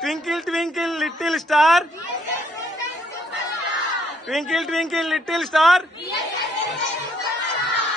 Twinkle, twinkle, little star. Twinkle, twinkle, little star.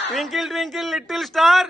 Twinkle, twinkle, little star.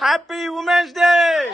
Happy Women's Day.